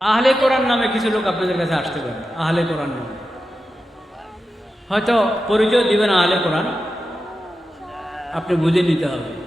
আহলে কোরআন নামে কিছু লোক আপনাদের কাছে আসতে পারে। আহলে কোরআন নামে। হয়তো পরিচয় দিবেন আহলে কোরআন। আপনি বুঝে নিতে হবে।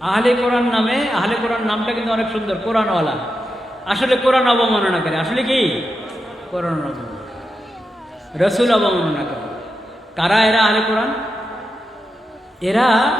আহলে কোরআন নামে, আহলে কোরআন নামটা কিন্তু অনেক সুন্দর, কোরআনওয়ালা। আসলে কোরআন অবমাননা করে আসলে কি? কোরআন অবমাননা। রসুল অবমাননা করে কারা এরা আহলে কোরআন? এরা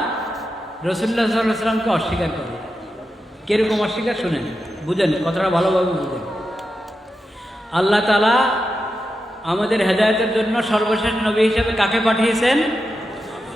রসুল্লাহ সাল্লাহ সাল্লামকে অস্বীকার করে। কীরকম অস্বীকার? শুনেন। বুঝেন, কথাটা ভালোভাবে বুঝেন। আল্লাহ তালা আমাদের হেদায়তের জন্য সর্বশেষ নবী হিসেবে কাকে পাঠিয়েছেন?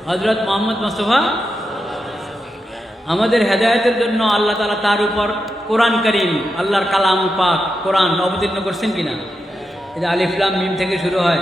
হজরত মোহাম্মদ মোস্তফা। আমাদের হেদায়তের জন্য আল্লাহ তালা তার উপর কোরআন করিম, আল্লাহর কালাম পাক, কোরআন অবতীর্ণ করছেন কিনা? এটা আলিফলাম মিম থেকে শুরু হয়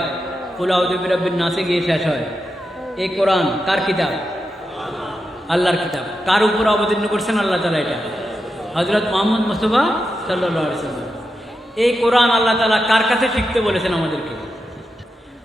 কুলাউদ্দিন নাসে গিয়ে শেষ হয়। এই কোরআন কার কিতাব? আল্লাহর কিতাব। কার উপর অবতীর্ণ করছেন আল্লাহ তালা এটা? হজরত মোহাম্মদ মুস্তফা সাল্লাহ এই কোরআন আল্লাহ তালা কার কাছে শিখতে বলেছেন আমাদেরকে?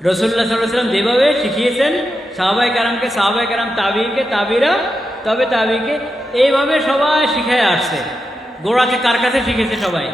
রসুল্লাহ সাল্লাহ সাল্লাম যেভাবে শিখিয়েছেন সাহাবাই কারামকে সাহাবাই কারাম তাবিকে তাবিরা তবে তাবিকে এইভাবে সবাই শিখায় আসছে। গোড়াতে কার কাছে শিখেছে সবাই?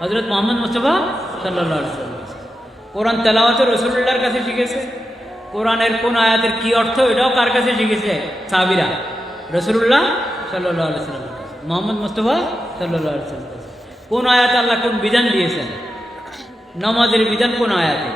হজরত মোহাম্মদ মুস্তফা সাল্লাহ কোরআন তেলাওয়াতে রসুল্লাহর কাছে শিখেছে। কোরআনের কোন আয়াতের কি অর্থ এটাও কার কাছে শিখেছে? সাবিরা রসুল্লাহ সাল্লাহ সাল্লাম মোহাম্মদ মুস্তফা সাল্লাহ সাল্লাম কোন আয়াতে আল্লাহ কোন বিধান দিয়েছেন? নমাজের বিধান কোন আয়াতে?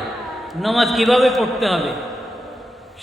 নমাজ কীভাবে পড়তে হবে?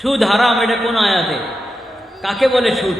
সুদ হারাম এটা কোন আয়াতে? কাকে বলে সুদ?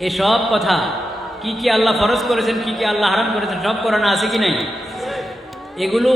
এসব কথা কি কি আল্লাহ ফরজ করেছেন, কি কি আল্লাহ হারাম করেছেন, সব কোরআনে আছে কি নাই? এগুলো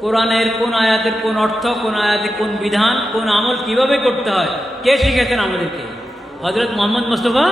কোরআনের কোন আয়াতের কোন অর্থ, কোন আয়াতে কোন বিধান, কোন আমল কীভাবে করতে হয়? কে শিখেছেন আমাদেরকে? হজরত মোহাম্মদ মুস্তফা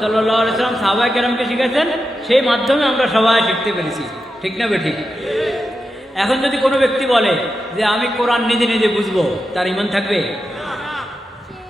সাল্লাম সাহবাই কেরামকে শিখেছেন সেই মাধ্যমে আমরা সবাই শিখতে পেরেছি। ঠিক না বে ঠিক এখন যদি কোনো ব্যক্তি বলে যে আমি কোরআন নিজে নিজে বুঝব, তার ইমান থাকবে?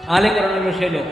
আলে কোরআন হলো সেই লোক।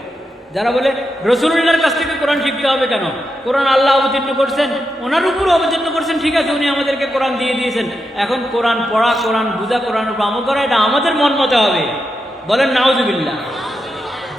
যারা বলে রসুল্লাহর কাছ থেকে কোরআন শিখতে হবে কেন? কোরআন আল্লাহ অবতীর্ণ করছেন, ওনার উপর অবতীর্ণ করছেন, ঠিক আছে, উনি আমাদেরকে কোরআন দিয়ে দিয়েছেন। এখন কোরআন পড়া, কোরআন বুঝা, কোরআন উপর আমল করা, এটা আমাদের মন মতে হবে। বলেন, নাউজুবিল্লাহ।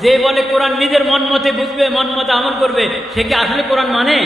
যে বলে কোরআন নিজের মন মতে বুঝবে, মন মতে আমল করবে, সে কি আসলে কোরআন মানে?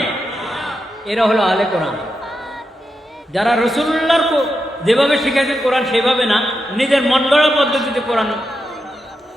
এরা হলো আলে কোরআন। যারা রসুল্লাহর যেভাবে শিখেছেন কোরআন সেভাবে না, নিজের মন গড়া পদ্ধতিতে কোরআন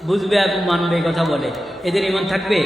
বুঝবে এবং মানবে কথা বলে। এদের ইমান থাকবে?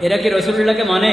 এরা কি রসুল্লাহকে মানে?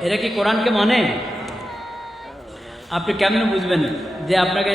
এরা কি কোরআনকে মানে? আপনি কেমন বুঝবেন যে আপনাকে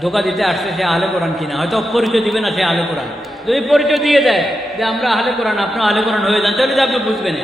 ধোকা দিতে আসছে, সে আলে কোরআন কিনা? হয়তো পরিচয় দিবে না সে আলে কোরআন। যদি পরিচয় দিয়ে দেয় যে আমরা আলে কোরআন, আপনার আলে কোরআন হয়ে যান, তাহলে আপনি বুঝবেন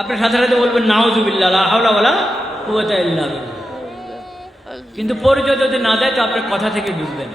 আপনি সাথে সাথে বলবেন নাওজুবিল্লাহ হাওলা বলা কুয়াতা কিন্তু পরিচয় যদি না দেয়, তো আপনার কথা থেকে বুঝবেন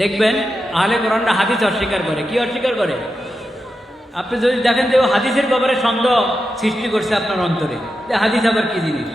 দেখবেন, আহলে কোরআনটা হাদিস অস্বীকার করে। কি অস্বীকার করে? আপনি যদি দেখেন যে হাদিসের ব্যাপারে সন্দেহ সৃষ্টি করছে আপনার অন্তরে, যে হাদিস আবার কি জিনিস?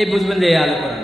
এই বুঝবেন যে আহলে কোরআন।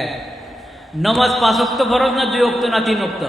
এক নমাজ পাঁচ অক্ত ফরজ না দুই অক্ত না তিন অক্ত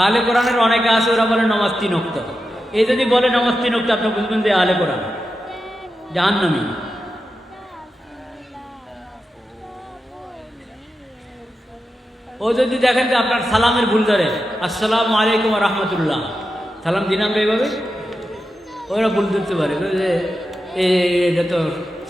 আহলে কোরআনের অনেকে আছে, ওরা বলে নমাজ তিন অক্ত এই যদি বলে নমাজ তিন অক্ত আপনি বুঝবেন যে আহলে কোরআন। জাহান্নামী। ও যদি দেখেন যে আপনার সালামের ভুল ধরে, আসসালামু আলাইকুম রহমতুল্লাহ। সালাম দিন আমরা এইভাবে? ওরা ভুল ধরতে পারে। যে এটা তো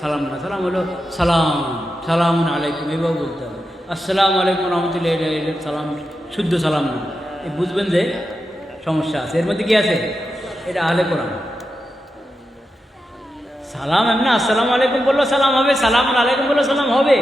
সালাম না। সালাম হলো, সালাম সালাম আলাইকুম। এইভাবে বলতে হবে। আসসালামু আলাইকুম রহমতুল্লাহ সালাম, শুদ্ধ সালাম না। বুঝবেন যে সমস্যা আছে। এর মধ্যে কি আছে? এটা আহলে কোরআন। সালাম এমনি আসসালাম আলাইকুম বলল সালাম হবে, সালাম আলাইকুম বলল সালাম হবে।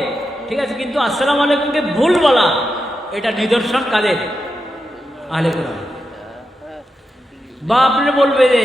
ঠিক আছে, কিন্তু আসসালাম আলাইকুমকে ভুল বলা, এটা নিদর্শন কাদের? আহলে কোরআন। বা আপনি বলবে যে,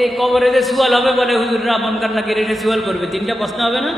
এই কবরে যে সুয়াল হবে বলে হুজুররা মন কান্না কেড়ে এসে সুয়াল করবে? তিনটা প্রশ্ন হবে না?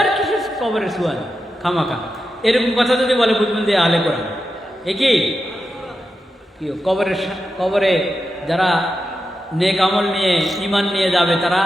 আর কিছু সুয়াল? খামাকা। এরকম কথা যদি বলে, বুঝবেন যে আলে কোরআন। এ কি? কি কবরের কবরে যারা নেক আমল নিয়ে ইমান নিয়ে যাবে, তারা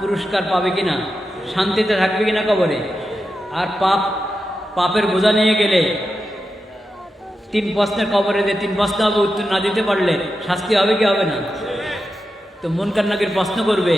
পুরস্কার পাবে কি না? শান্তিতে থাকবে কিনা কবরে? আর পাপ, পাপের বোঝা নিয়ে গেলে, তিন প্রশ্নের কবরে যে তিন প্রশ্ন হবে, উত্তর না দিতে পারলে শাস্তি হবে কি হবে না? তো মন কান্নাকের প্রশ্ন করবে,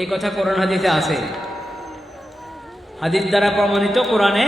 এই কথা কোরআন হাদিসে আছে। হাদিস দ্বারা প্রমাণিত কোরআনে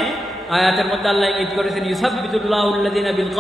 আয়াতের মধ্যে আল্লাহ ইঙ্গিত করেছেন ইউসাবিতুল্লাহ উল্লাদিন বিল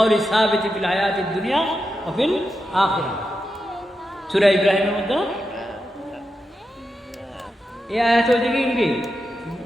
হায়াতিদ দুনিয়া ওয়া ফিল আখিরাহ। সূরা ইব্রাহিমের মধ্যে? এই আয়াত ওইদিকে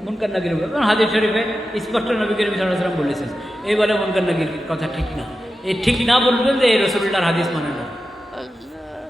মুনকার কারণ হাদিস শরীফে স্পষ্ট নবী করিম বলেছেন, এই বলে মুনকার নাকির কথা ঠিক না। এই ঠিক না বলবেন যে এই রসুল্লাহর হাদিস মানে না।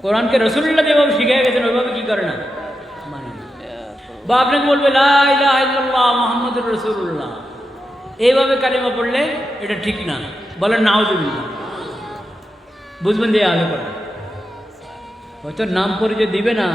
কোরআনকে রসুল্লাহ যেভাবে শিখে গেছেন, ওইভাবে কি করে না? মানে না। বা আপনাকে বলবে মোহাম্মদুর রসুল্লাহ এইভাবে কালিমা পড়লে এটা ঠিক না। বলেন নাওজুবিল্লাহ বুঝবেন দিয়ে আগে হয়তো নাম পরিচয় দিবে না।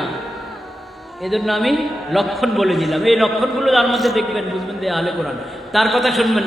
এজন্য আমি লক্ষণ বলে দিলাম। এই লক্ষণগুলো তার মধ্যে দেখবেন, বুঝবেন দিয়ে আলে তার কথা শুনবেন।